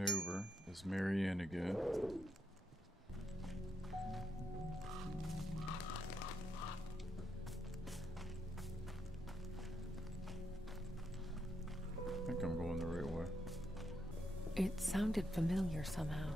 Over is Marianne again. I think I'm going the right way. It sounded familiar somehow.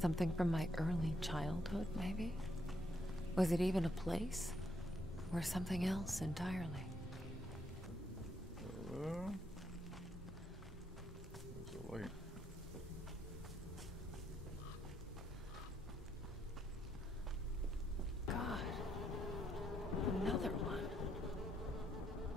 Something from my early childhood, maybe? Was it even a place? Or something else entirely? Uh, there's a light. God. Another one.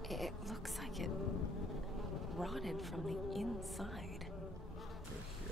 It looks like it rotted from the inside.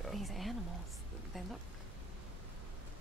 Yeah. These animals, they look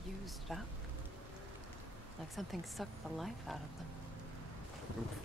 used up. Like something sucked the life out of them.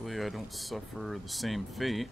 Hopefully I don't suffer the same fate.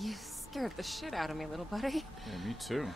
You scared the shit out of me, little buddy. Yeah, me too.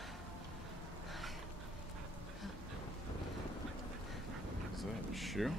Is that a shoe?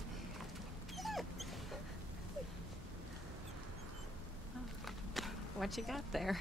What you got there?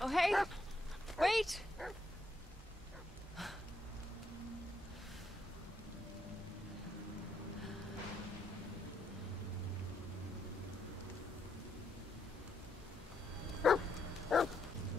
Oh, hey! Wait!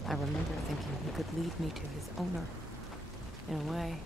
I remember thinking he could lead me to his owner. In a way.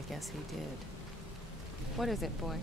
I guess he did. What is it, boy?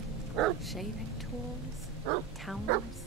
Shaving tools? Towels?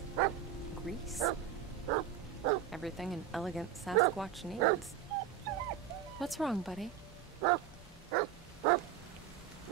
Grease? Everything an elegant Sasquatch needs. What's wrong, buddy?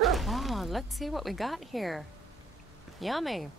Oh, let's see what we got here. Yummy.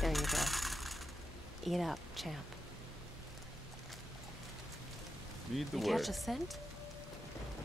There you go. Eat up, champ. Lead the You way. catch a scent?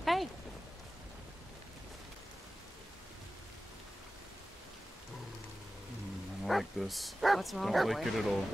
Hey, I don't like this. what's wrong, Don't boy? like it at all.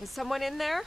Is someone in there?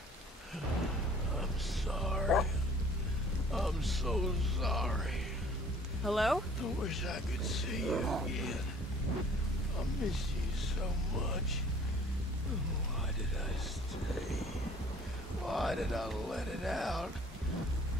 I'm sorry. I'm so sorry. Hello? I wish I could see you again. I miss you so much. Why did I stay? Why did I let it out?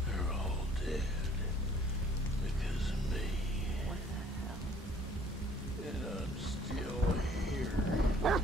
They're all dead. Because of me. What the hell? And I'm still here.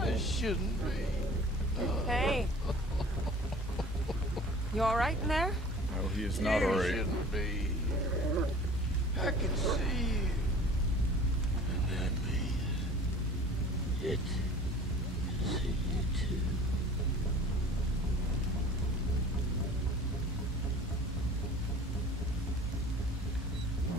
I shouldn't be. Hey. You alright in there? No, he is not alright. shouldn't be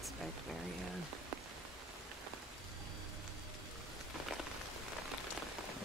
did you expect, Marianne?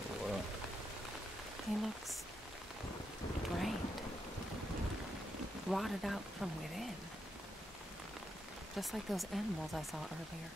Oh, wow. He looks drained. Rotted out from within. Just like those animals I saw earlier.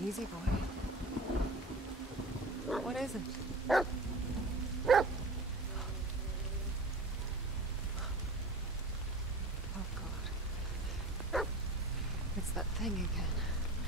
Easy, boy. What is it? Oh, God. It's that thing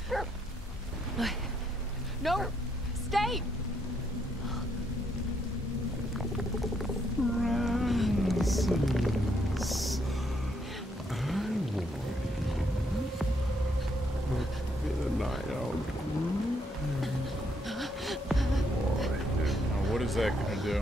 again. I- No! Stay! Francis, I warned you. Get a night out. Boy, Now, what is that gonna do?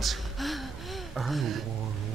I warned you.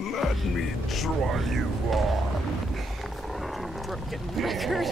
Let me try you on. Broken record.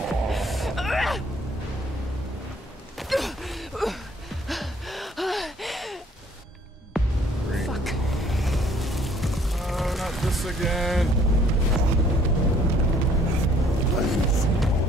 Fuck. Oh, not this again.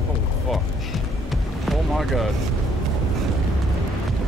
Holy fuck. Oh my god.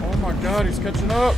Oh my god, he's catching up.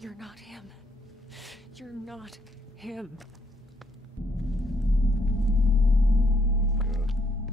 You're not him. You're not him.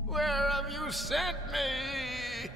Where have you sent me?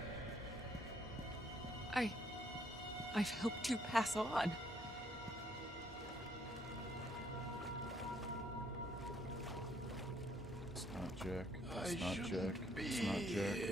I. I've helped you pass on. It's not Jack. It's not shouldn't Jack. be It's not Jack.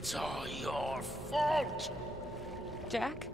It's all your fault. Jack?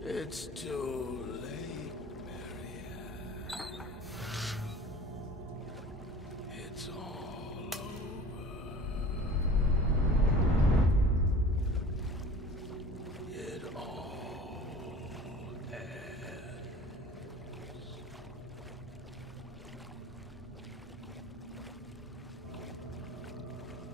It's too late,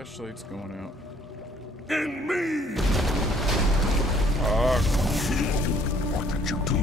Flashlight's going out. And me. Fuck. What did you do?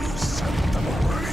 You sent them away.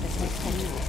This makes sense.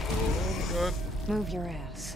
God. Move your ass.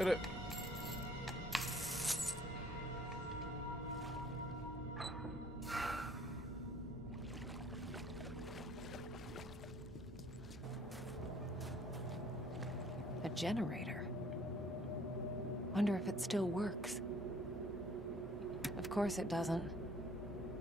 It. Get it. A generator. Wonder if it still works. Of course it doesn't.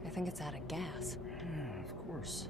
I think it's out of gas. Yeah, of course.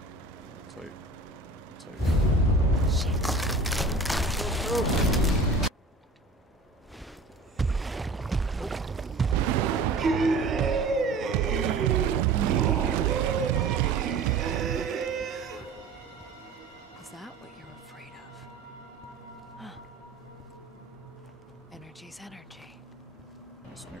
A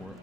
for it.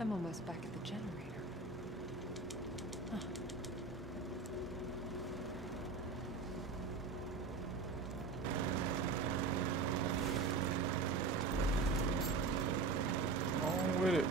I'm almost back at the generator. Huh. On with it.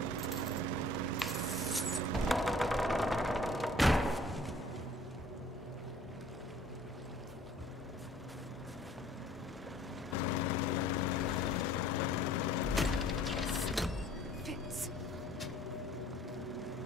Fits.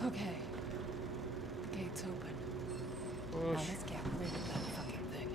Okay. The gate's open. Now Push. let's get rid of that fucking thing.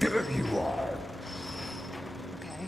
There you are. Okay.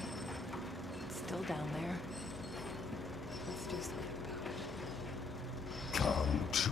It's still down there. Let's do something about it. Come to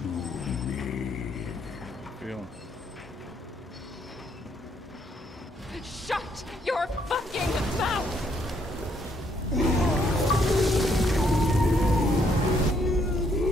me. Feeling. Shut your fucking mouth!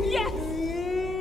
Yes!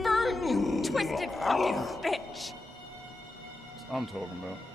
Burn, you twisted fucking bitch! That's what I'm talking about.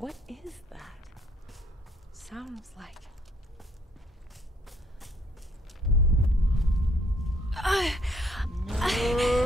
What is that? Sounds like. No!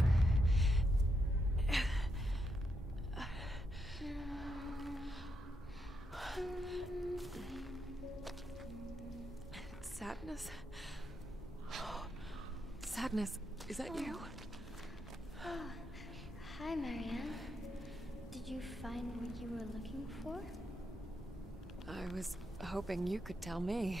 I was hoping you could tell me.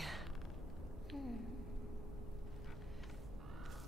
Hmm.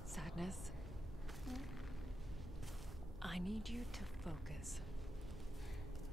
Sadness. Hmm. I need you to focus.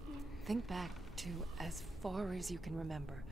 Hmm. Think back to as far as you can remember.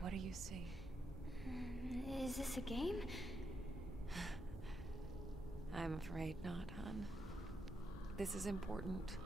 What do you see? Is this a game? I'm afraid not, hon. This is important.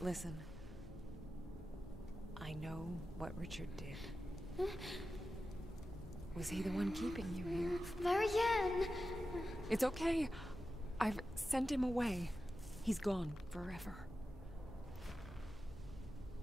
Listen. I know what Richard did. Was he the one keeping you here? Marianne! It's okay. I've sent him away. He's gone forever.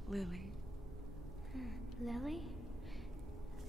Lily, Lily?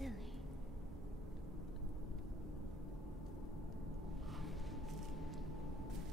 Lily.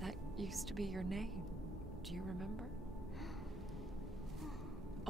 that used to be your name. Do you remember?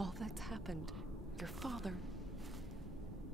All that's happened. Your father.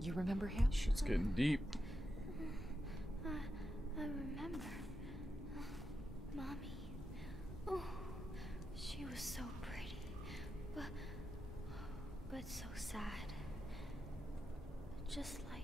You remember him? Shit's getting deep. I, I remember. Uh, mommy. Oh, she was so pretty. But, but so sad. Just like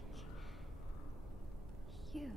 you.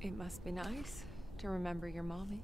It must be nice to remember your mommy.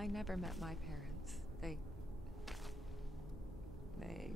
I never met my parents. They. They.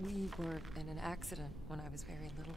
We were in an accident when I was very little.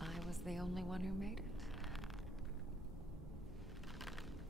I was the only one who made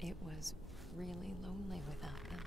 it. It was really lonely without them.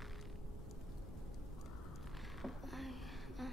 I, uh,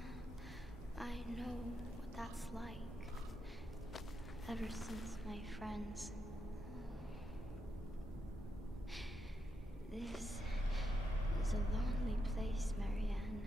I know what that's like. Ever since my friends. This is a lonely place, Marianne.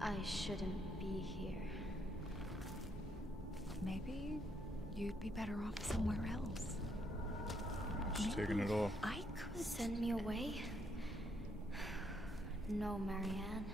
I shouldn't be here. Maybe you'd be better off somewhere else. Just taking it off. I could. Send me away? No, Marianne.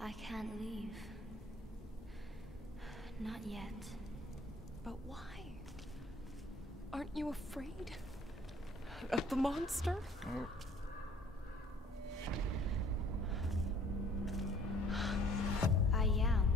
I can't leave. Not yet. But why? Aren't you afraid? Of the monster? Oh, I am.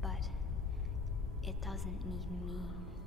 But it doesn't need me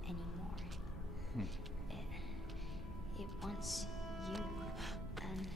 anymore. Hmm. It, it wants you. And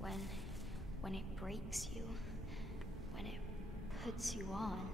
when when it breaks you, when it puts you on,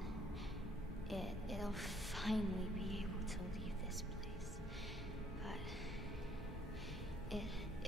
it it'll finally be this place,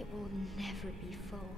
it will never be full.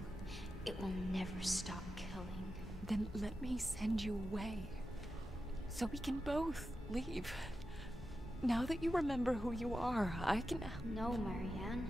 It will never stop killing. Then let me send you away. So we can both leave. Now that you remember who you are, I can. No, Marianne.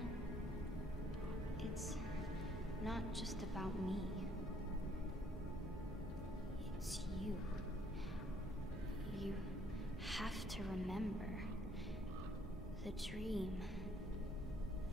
It's not just about me. It's you. You have to remember the dream,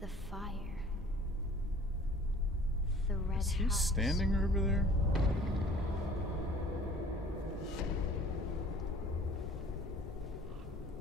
the fire, the red Is he house. standing over there?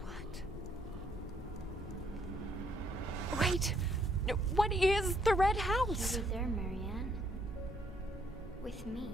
What? Wait! No, What is the Red House? You were there, Marianne. With me.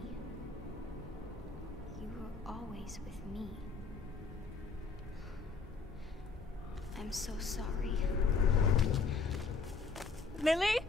You were always with me. I'm so sorry. Lily?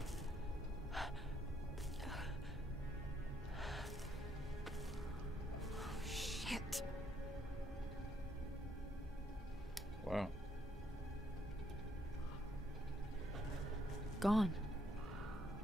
Gone.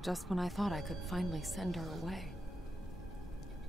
Just when I thought I could finally send her away.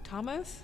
Thomas?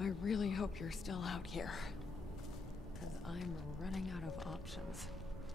I really hope you're still out here. Because I'm running out of options.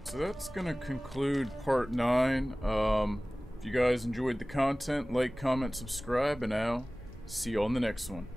So that's gonna conclude part nine. Um, if you guys enjoyed the content, like, comment, subscribe, and I'll see you on the next one.